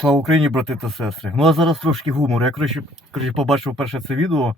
Слава Україні, брати та сестри. Ну а зараз трошки гумору. Я коротше, коротше, побачив перше це відео.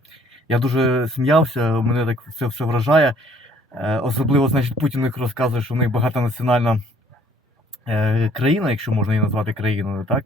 Я дуже сміявся, мене так це все вражає. Е, особливо, значить, Путін розказує, що в них багатонаціональна е, країна, якщо можна її назвати країною, так?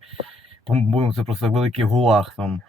По-моєму, це просто великий гулаг там.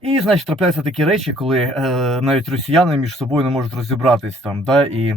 І, значить, трапляються такі речі, коли е, навіть росіяни між собою не можуть розібратись там. Да? І...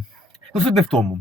Ну, суть не в тому.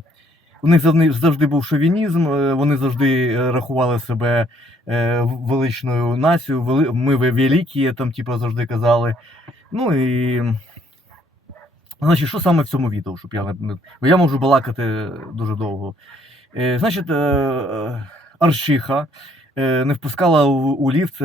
У них завжди, був шовінізм, е, вони завжди е, рахували себе е, величною нацією, ми великі, там, типу, завжди казали. Ну і. Значить, що саме в цьому відео, щоб я не. Бо я можу балакати дуже довго. Значить, Аршиха не впускала у, ліфт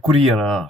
кур'єра,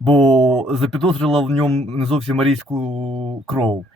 бо запідозрила в ньому не зовсім арійську кров.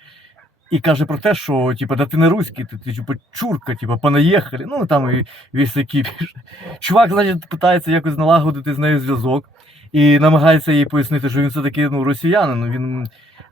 І каже про те, що типа, да ти не руський, ти, ти типа чурка, типа, понаїхали. Ну там і весь екіпіш. Чувак, значить, питається якось налагодити з нею зв'язок і намагається їй пояснити, що він все-таки ну, росіянин. Він,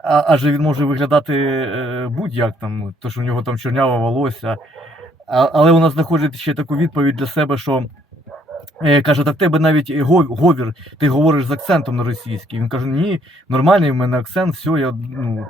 а, адже він може виглядати е, будь-як там, то що у нього там чорняве волосся. А, але вона знаходить ще таку відповідь для себе, що. е, Каже, та в тебе навіть говір, ти говориш з акцентом на російський. Він каже, ні, нормальний в мене акцент, все, я ну.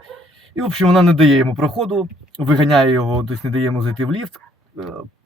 І, в общем, вона не дає йому проходу, виганяє його, тобто не дає йому зайти в ліфт, е,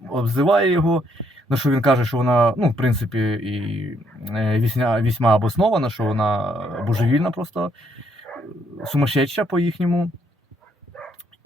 обзиває його. На що він каже, що вона, ну, в принципі, і е, вісня, вісьма обоснована, що вона божевільна просто, е, сумасшедша по-їхньому.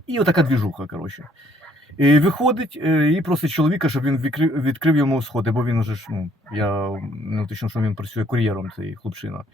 І отака двіжуха, коротше. І виходить і просить чоловіка, щоб він відкрив, йому сходи, бо він уже ж, ну, я не уточнив, що він працює кур'єром, цей хлопчина,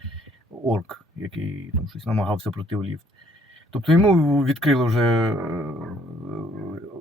орк, який там щось намагався пройти в ліфт. Тобто йому відкрили вже е,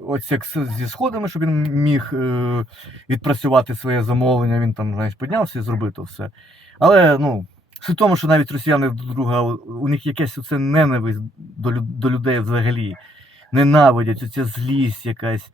отсек зі сходами, щоб він міг е, відпрацювати своє замовлення. Він там знаєш, піднявся і зробив то все. Але ну, суть в тому, що навіть росіяни друг друга, у- них якась оце ненависть до людей взагалі. Ненавидять, оця злість якась.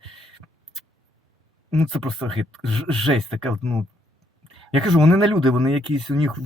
Ну, це просто хит, жесть така. Ну, я кажу, вони не люди, вони якісь, у них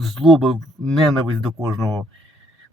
злоба, ненависть до кожного.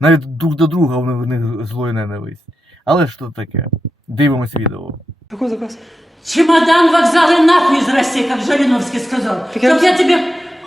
Навіть друг до друга вони в них зло і ненависть. Але що таке? Дивимось відео. Какой заказ? Чемодан, вокзал и нахуй из России, как Жириновский сказал. Так я- Чтоб я тебе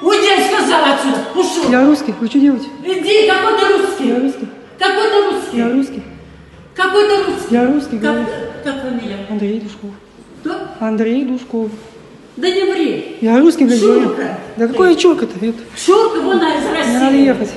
уйди, я сказал отсюда. Ушел. Я русский, вы что делаете? Иди, какой ты русский? Я русский. Какой ты русский? Я русский. Какой ты русский? Я русский, Как, говорю. как фамилия? Андрей Душков. Кто? Андрей Душков. Да не ври. Я русский, блядь, говорю. Шурка. Да какой чурка-то, Вет? Шурка вон из Мне России. надо ехать.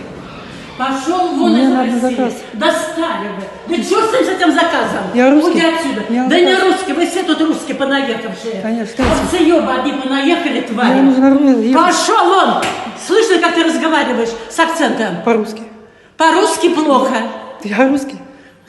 Пошел вон Мне из надо России. заказ. Достали вы. Да что с этим, заказом? Я русский. Уйди отсюда. Я да не русский, вы все тут русские понаехавшие. Конечно. Овцеёбы одни понаехали, твари. Мне нужно. Пошел вон! Слышно, как ты разговариваешь с акцентом? По-русски. По-русски плохо. Я русский.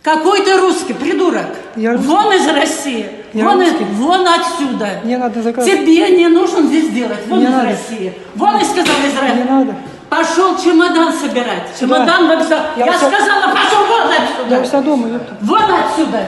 Какой ты русский, придурок? Я русский. Вон из России. Я вон, русский. вон отсюда. Мне надо заказ. Тебе не нужно здесь делать. Вон Не из надо. России. Вон, и сказал Не Израиль. надо. Пошел чемодан собирать. Чемодан вокзал. Я Я, всё- сказала, пошел вон Я отсюда. у себя дома, ёпта. Вон отсюда.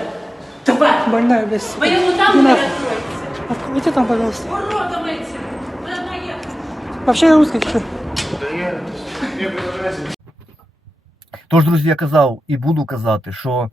Тварь. Больная, блядь. сука. Своему там Не не надо. откроется. Откройте там, пожалуйста. Уродом этим. Вы наехали. Вообще я русский, что? Тож, друзі, я казав і буду казати, що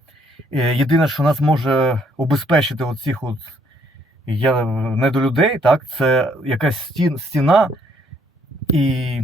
е, єдине, що нас може обезпечити от цих от я не до людей, так, це якась стін, стіна і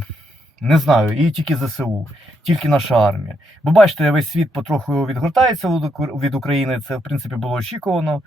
не знаю, і тільки ЗСУ, тільки наша армія. Бо бачите, весь світ потроху відгортається від України. Це в принципі було очікувано.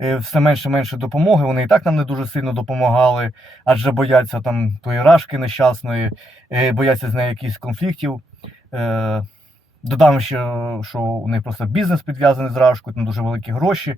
Е, Все менше менше допомоги. Вони і так нам не дуже сильно допомагали, адже бояться там тої рашки нещасної, е, бояться з нею якихось конфліктів. Е, Додам ще, що у них просто бізнес підв'язаний з Рашкою, там дуже великі гроші.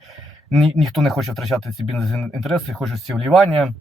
Ні, ніхто не хоче втрачати ці бізнес-інтереси, хочуть ці вливання.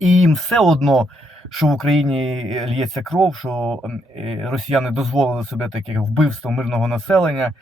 І їм все одно, що в Україні лється кров, що е, росіяни дозволили собі таке вбивство мирного населення.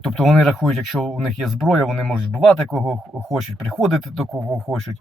Тобто вони рахують, якщо у них є зброя, вони можуть вбивати кого хочуть, приходити до кого хочуть,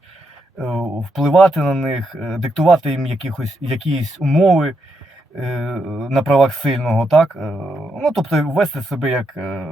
е, впливати на них, е, диктувати їм якихось, якісь умови е, на правах сильного, так? Е, Ну, тобто вести себе як е,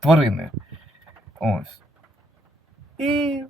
тварини. Ось. І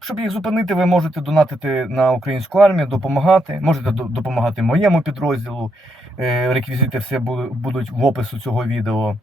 щоб їх зупинити, ви можете донатити на українську армію, допомагати. Можете до- допомагати моєму підрозділу. Е, Реквізити все будуть в опису цього відео.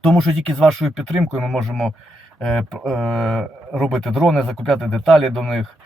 Тому що тільки з вашою підтримкою ми можемо е, е, робити дрони, закупляти деталі до них.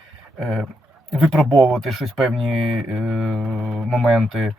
Випробовувати щось певні моменти,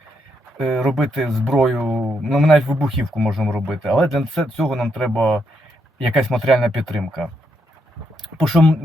робити зброю. Ну, ми навіть вибухівку можемо робити, але для цього нам треба якась матеріальна підтримка. Що-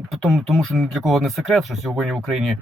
Тому, що ні для кого не секрет, що сьогодні в Україні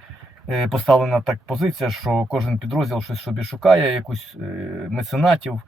е, поставлена так позиція, що кожен підрозділ щось собі шукає, якусь е, меценатів.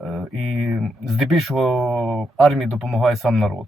Е, І здебільшого армії допомагає сам народ.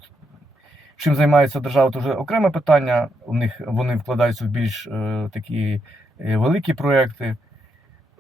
Чим займається держава, це вже окреме питання. У них вони вкладаються в більш е, такі великі проекти.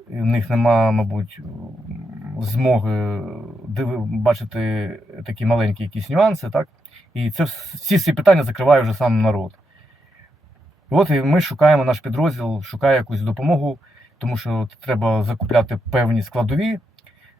В них нема, мабуть, змоги бачити такі маленькі якісь нюанси, так? І це всі ці питання закриває вже сам народ. От і ми шукаємо наш підрозділ, шукає якусь допомогу, тому що треба закупляти певні складові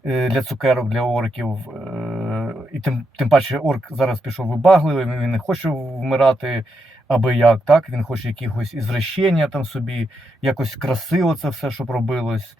е, для цукерок, для орків. е, І тим, тим паче орк зараз пішов вибагливий, він не хоче вмирати аби як, так? Він хоче якихось ізращення там собі, якось красиво це все, щоб робилось,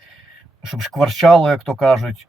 щоб шкварчало, як то кажуть.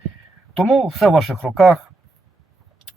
Тому все в ваших руках.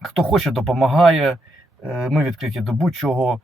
Хто хоче, допомагає. Е, Ми відкриті до будь-чого.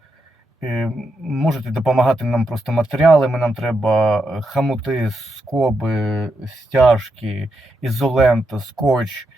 Е, Можете допомагати нам просто матеріалами. Нам треба е, хамути, скоби, стяжки, ізолента, скотч,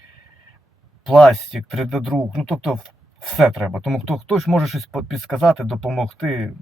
пластик, 3D-друк. Ну, тобто, все треба. Тому хто хтось може щось підсказати, допомогти.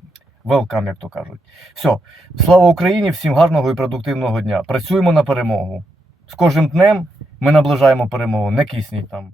Велкам, як то кажуть. Все. Слава Україні! Всім гарного і продуктивного дня. Працюємо на перемогу. З кожним днем ми наближаємо перемогу. Не кисніть там.